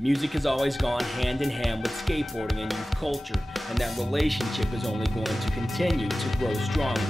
Music has always gone hand in hand with skateboarding and youth culture, and that relationship is only going to continue to grow stronger.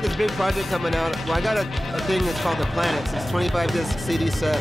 This big project coming out. Well, I got a, a thing that's called The Planets. It's 25 disc CD set.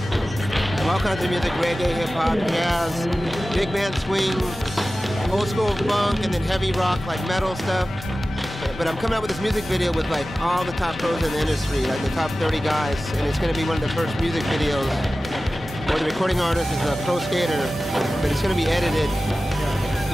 All kinds of music, reggae, hip hop, jazz, big band swing, old school funk, and then heavy rock, like metal stuff. But I'm coming out with this music video with like all the top pros in the industry, like the top 30 guys, and it's going to be one of the first music videos the recording artist is a pro skater, but it's to be edited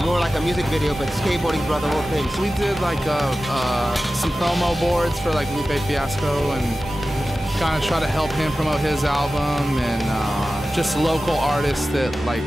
more like a music video, but skateboarding throughout the whole thing. So we did like uh, uh, some promo boards for like Lupe Fiasco and kind of try to help him promote his album and uh, just local artists that like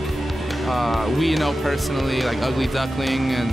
uh, we know personally, like Ugly Duckling and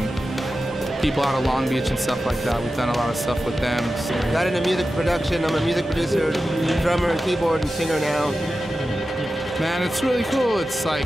people out of Long Beach and stuff like that. We've done a lot of stuff with them. So. Got into music production. I'm a music producer, drummer, keyboard, and singer now. Man, it's really cool. It's like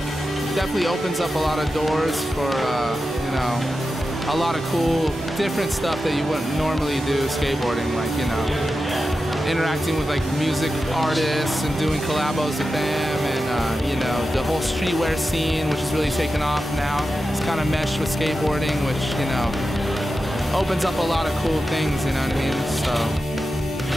definitely opens up a lot of doors for uh, you know a lot of cool different stuff that you wouldn't normally do skateboarding like you know interacting with like music artists and doing collabos with them and uh, you know the whole streetwear scene which is really taken off now. It's kind of meshed with skateboarding which you know opens up a lot of cool things you know what I mean? So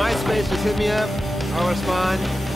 MySpace just hit me up. I'll respond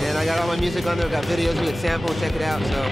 and I got all my music on there, got videos you can sample, check it out, so.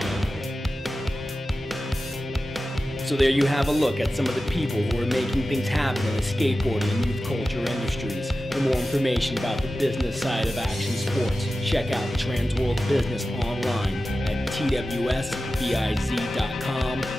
So there you have a look at some of the people who are making things happen in the skateboarding and youth culture industries. For more information about the business side of action sports, check out Transworld Business online at twsbiz.com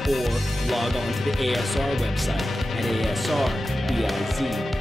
or log on to the ASR website at asrbiz.com.